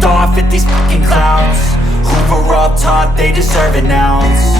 I'm f***ed off at these fucking clowns Who were all taught they deserve an ounce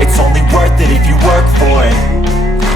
It's only worth it if you work for it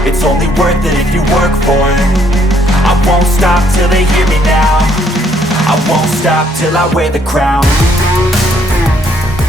It's only worth it if you work for it I won't stop till they hear me now I won't stop till I wear the crown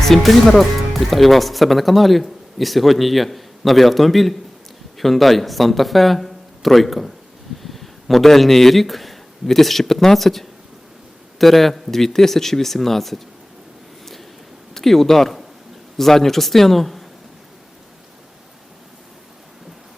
Всім привіт, народ! Вітаю вас в себе на каналі. І сьогодні є новий автомобіль Hyundai Santa Fe Тройка. Модельний рік 2015-2018. Такий удар в задню частину.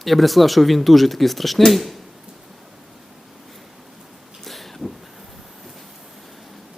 Я б не сказав, що він дуже такий страшний.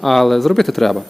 Але зробити треба.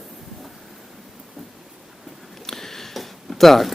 Так.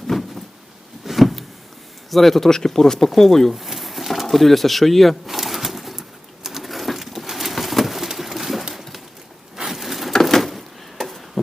Зараз я тут трошки порозпаковую. Подивлюся, що є.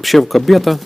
Обшивка бета.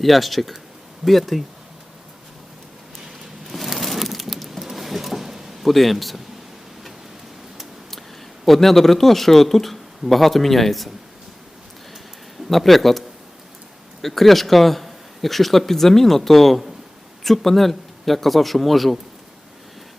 Ящик бетий. Подивимося. Одне добре то, що тут багато міняється. Наприклад, кришка, якщо йшла під заміну, то цю панель я казав, що можу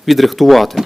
відрихтувати.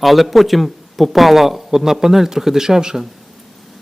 Але потім попала одна панель трохи дешевша,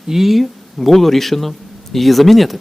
і було рішено її замінити.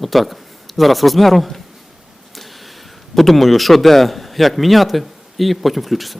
Отак. Зараз розберу. Подумаю, що де, як міняти, і потім включуся.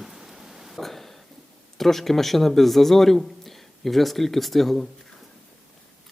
Трошки машина без зазорів. І вже скільки встигло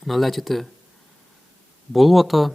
налетіти болота,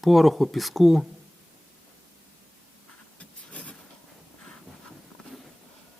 пороху, піску.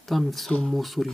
Там все в мусорі.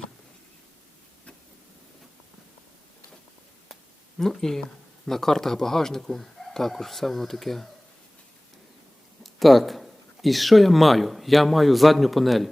Ну і на картах багажнику також все воно таке. Так, і що я маю? Я маю задню панель,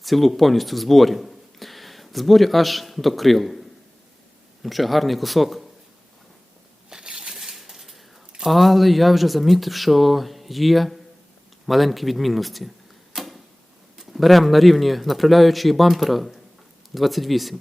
цілу повністю в зборі. В зборі аж до крил. Ще гарний кусок. Але я вже замітив, що є маленькі відмінності. Беремо на рівні направляючої бампера 28.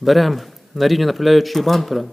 Беремо на рівні направляючої бампера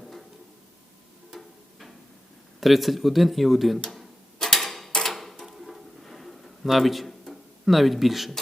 31,1. Навіть, навіть більше.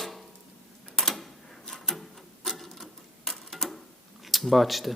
Бачите.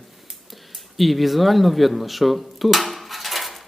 І візуально видно, що тут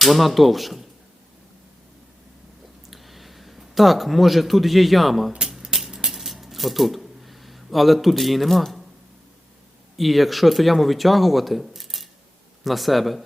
вона довша. Так, може тут є яма. Отут. Але тут її нема. І якщо ту яму витягувати на себе,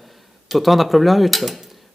то та направляюча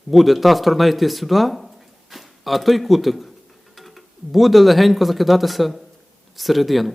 буде та сторона йти сюди, а той кутик буде легенько закидатися всередину.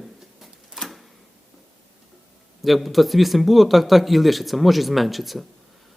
Як 28 було, так так і лишиться, може зменшиться.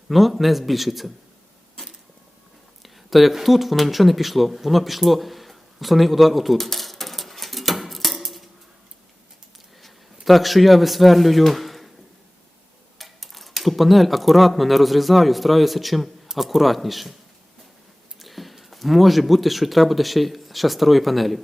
але не збільшиться. Так як тут воно нічого не пішло. Воно пішло основний удар отут. Так що я висверлюю ту панель акуратно, не розрізаю, стараюся чим акуратніше. Може бути, що треба буде ще, ще старої панелі.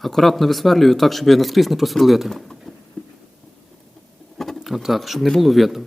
Акуратно висверлюю так, щоб наскрізь не просверлити. Отак, щоб не було видно.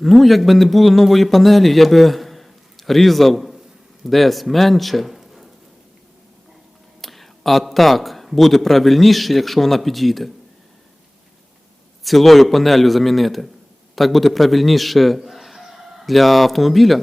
Ну, якби не було нової панелі, я би різав десь менше. А так буде правильніше, якщо вона підійде. Цілою панелью замінити. Так буде правильніше для автомобіля.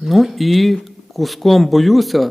Ну і куском боюся,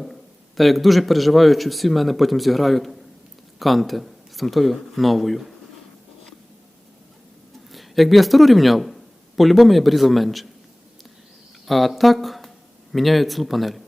та як дуже переживаю, що всі в мене потім зіграють канти з тамтою новою. Якби я стару рівняв, по-любому я б різав менше. А так міняю цілу панель.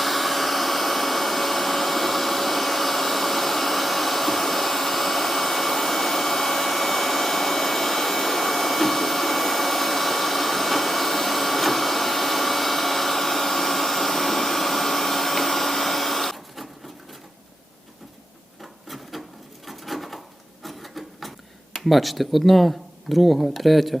Бачите, одна, друга, третя,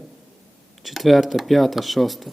четверта, п'ята, шоста.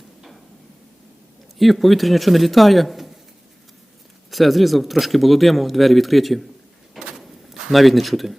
І в повітрі нічого не літає. Все, зрізав, трошки було диму, двері відкриті. Навіть не чути.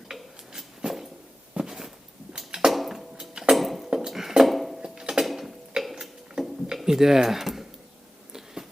Іде.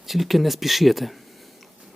Тільки не спішити.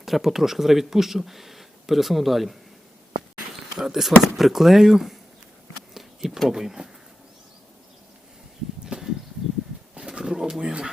Треба потрошки зараз відпущу, пересуну далі. Десь вас приклею і пробуємо. Пробуємо.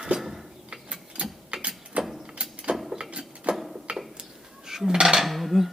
Що воно робить?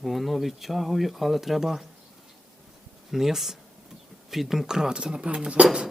Воно відтягує, але треба низ піддомкратити, напевно, зараз.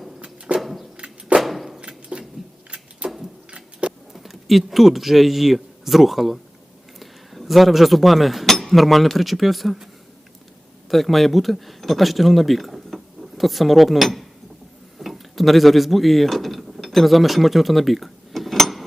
І тут вже її зрухало. Зараз вже зубами нормально причепився. Так як має бути. Що тягнув на бік. Тут саморобно тут нарізав різьбу і тим зубами ще можу тягнути на бік.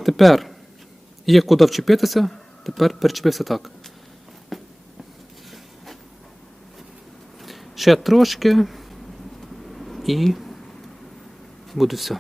Тепер є куди вчепитися, тепер перечепився так. Ще трошки і буде все.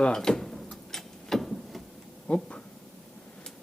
Отак. Оп.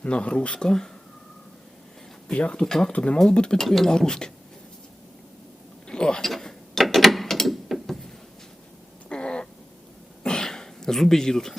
Нагрузка. Як тут так? Тут не мало бути такої нагрузки. О. Зуби їдуть.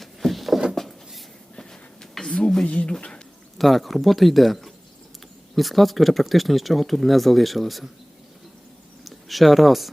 Зуби їдуть. Так, робота йде. Від складки вже практично нічого тут не залишилося. Ще раз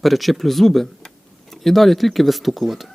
перечіплю зуби і далі тільки вистукувати.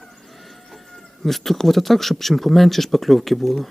Вистукувати так, щоб чим поменше шпакльовки було.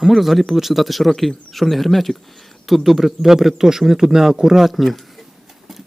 А може взагалі вийде дати широкий шовний герметик. Тут добре, добре то, що вони тут не акуратні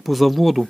по заводу.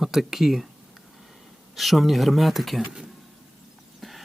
Отакі шовні герметики.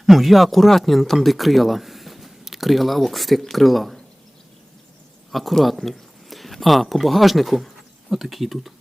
Ну, є акуратні, ну, там де крила. Крила, о, стик крила. Акуратні. А, по багажнику отакі тут.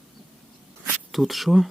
Тут що?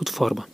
Тут фарба.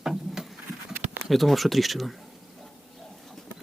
Я думав, що тріщина.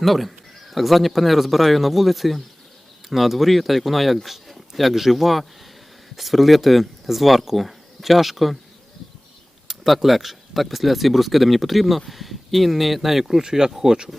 Добре. Так, задня панель розбираю на вулиці, на дворі, так як вона як, як жива. Сверлити зварку тяжко. Так легше. Так після цієї бруски, мені потрібно, і не нею кручу, як хочу.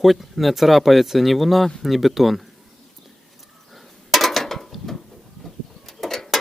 Хоч не царапається ні вона, ні бетон.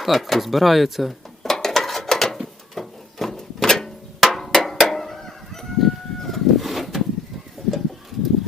Так, розбирається.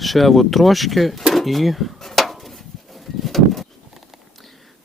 Ще от трошки і.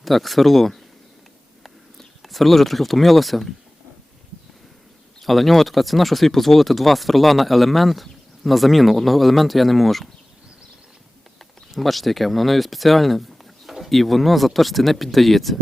Так, сверло. Сверло вже трохи втомилося. Але в нього така ціна, що собі дозволити два сверла на елемент на заміну. Одного елементу я не можу. Бачите, яке воно воно спеціальне. І воно заточці не піддається.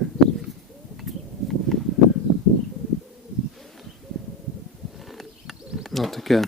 Ось таке.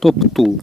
Топ-тул.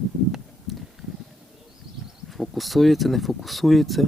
Фокусується, не фокусується.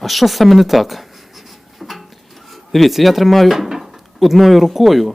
А що саме не так? Дивіться, я тримаю одною рукою.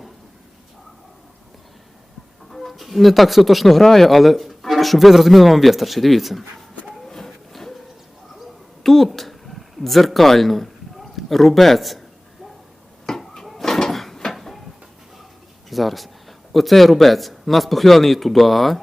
Не так все точно грає, але щоб ви зрозуміли, вам вистачить. Дивіться. Тут дзеркально рубець. Зараз. Оцей рубець у нас похилений туди.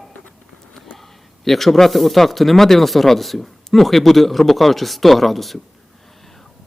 Якщо брати отак, то нема 90 градусів. Ну, хай буде, грубо кажучи, 100 градусів.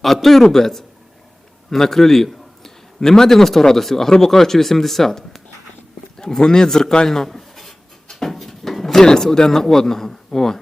А той рубець на крилі нема 90 градусів, а грубо кажучи, 80. Вони дзеркально дивляться один на одного. О.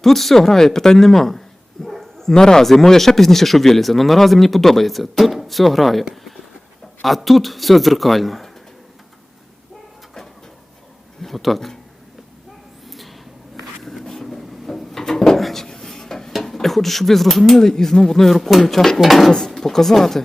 Тут все грає, питань нема. Наразі, може ще пізніше, що вилізе, але наразі мені подобається. Тут все грає. А тут все дзеркально. Отак. Я хочу, щоб ви зрозуміли і знову одною рукою тяжко показати.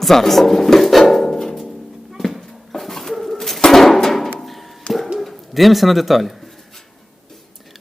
Зараз. Дивимося на деталі.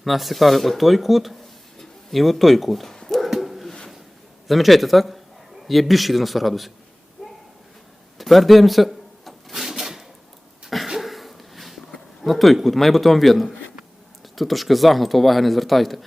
Нас цікавить отой кут і отой кут. Замічаєте, так? Є більше 90 градусів. Тепер дивимося на той кут, має бути вам видно. Тут трошки загнуто, уваги не звертайте.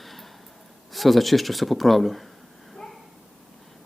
Все зачищу, все поправлю.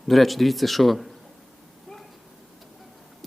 До речі, дивіться, що.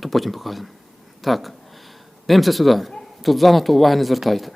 То потім покажемо. Так. Дивимося сюди. Тут загнуто, уваги не звертайте.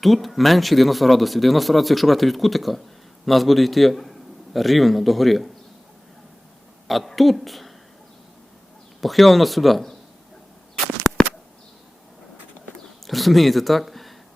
Тут менше 90 градусів. 90 градусів, якщо брати від кутика, у нас буде йти рівно догори. А тут похилено сюди. Розумієте, так?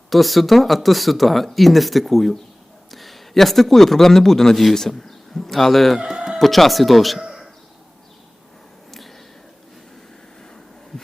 То сюди, а то сюди. І не стикую. Я стикую, проблем не буде, надіюся. Але по часі довше.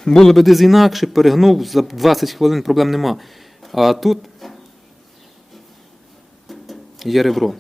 Було б десь інакше, перегнув, за 20 хвилин проблем нема. А тут є ребро.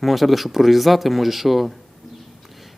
Може, треба що прорізати, може що.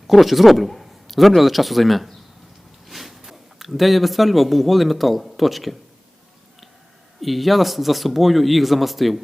Коротше, зроблю. Зроблю, але часу займе. Де я висверлював, був голий метал, точки. І я за, собою їх замастив.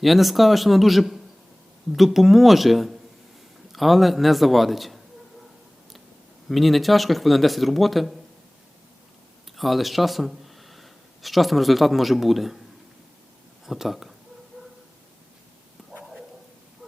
Я не скажу, що воно дуже допоможе, але не завадить. Мені не тяжко, хвилин 10 роботи, але з часом, з часом результат може буде. Отак.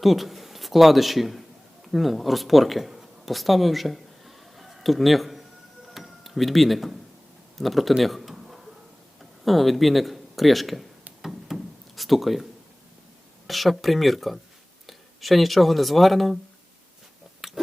Тут вкладиші, ну, розпорки поставив вже. Тут в них відбійник напроти них. Ну, відбійник кришки. Стукає. Перша примірка. Ще нічого не зварено.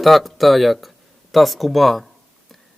Так, та як та скуба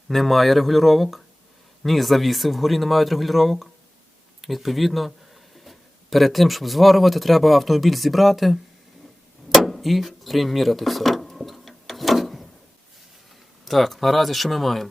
не має регулювання, ні завіси вгорі не мають регулювання. Відповідно, перед тим, щоб зварювати, треба автомобіль зібрати і приміряти все. Так, наразі що ми маємо?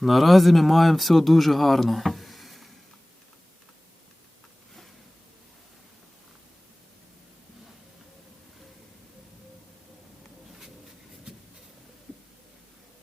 Наразі ми маємо все дуже гарно.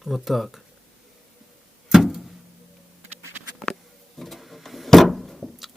Отак.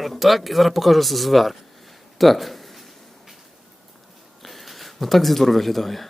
Отак і зараз покажу зверху. Так. Отак зі двору виглядає.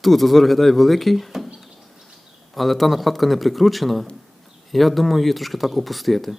Тут зазор виглядає великий, але та накладка не прикручена. Я думаю її трошки так опустити.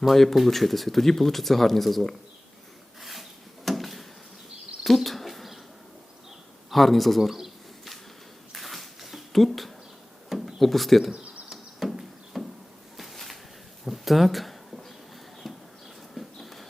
Має получитися. Тоді вийде гарний зазор. Тут гарний зазор. Тут опустити. Отак.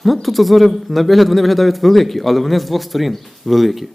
Ну, тут зазори на вигляд вони виглядають великі, але вони з двох сторін великі.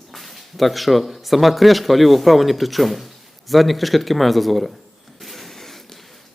Так що сама кришка вліво-вправо ні при чому. Задні кришки таки мають зазори.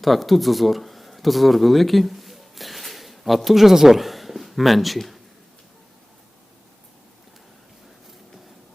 Так, тут зазор. Тут зазор великий. А тут вже зазор менший.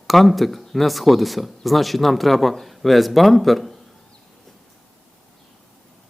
Кантик не сходиться. Значить, нам треба весь бампер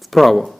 вправо.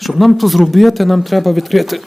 Щоб нам то зробити, нам треба відкрити.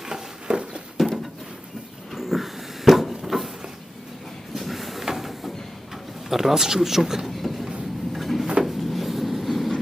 Раз щелчок.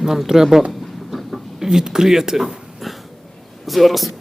Нам треба відкрити. Зараз.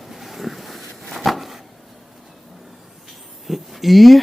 І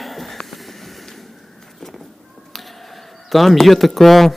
там є така.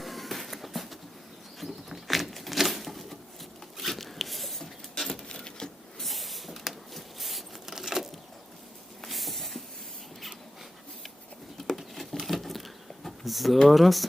Зараз.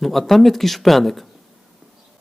Ну, а там є такий шпеник,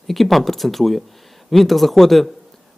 який бампер центрує. Він так заходить,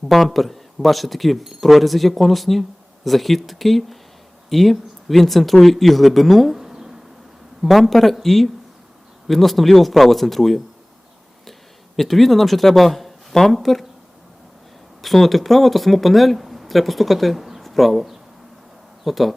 бампер, бачите, такі прорізи є конусні, захід такий. І він центрує і глибину бампера, і відносно вліво-вправо центрує. Відповідно, нам ще треба бампер посунути вправо, то саму панель треба постукати вправо. Отак.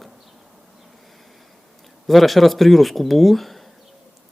Зараз ще раз перевірю скобу,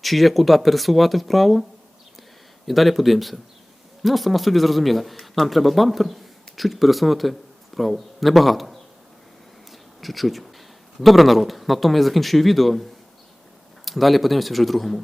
чи є куди пересувати вправо. І далі подивимося. Ну, само собі зрозуміло. Нам треба бампер чуть пересунути вправо. Небагато. Чуть-чуть. Добре, народ. На тому я закінчую відео. Далі подивимося вже в другому.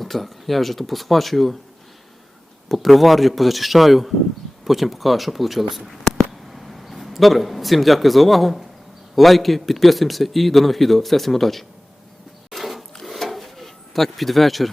Отак. Я вже тут посхвачую, поприварю, позачищаю, потім покажу, що вийшло. Добре, всім дякую за увагу. Лайки, підписуємося і до нових відео. Все, всім удачі. Так, під вечір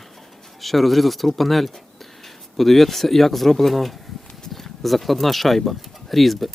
ще розрізав стару панель. Подивитися, як зроблена закладна шайба різьби.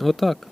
Отак.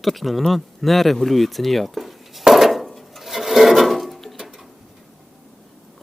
Точно вона не регулюється ніяк.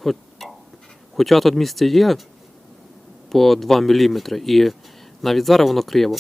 Хоч, хоча тут місце є по 2 мм і навіть зараз воно криво.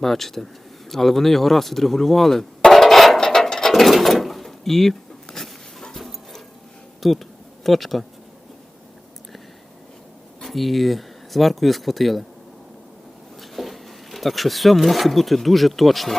Бачите. Але вони його раз відрегулювали. І тут точка. І зваркою схватили. Так що все мусить бути дуже точно.